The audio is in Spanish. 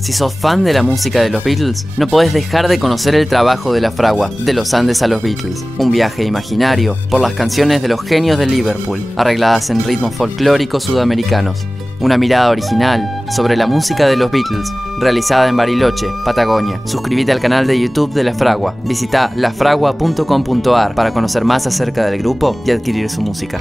Si sos fan de la música de los Beatles, no podés dejar de conocer el trabajo de la fragua, de los Andes a los Beatles. Un viaje imaginario por las canciones de los genios de Liverpool, arregladas en ritmos folclóricos sudamericanos. Una mirada original sobre la música de los Beatles, realizada en Bariloche, Patagonia. Suscríbete al canal de YouTube de La Fragua. Visita lafragua.com.ar para conocer más acerca del grupo y adquirir su música.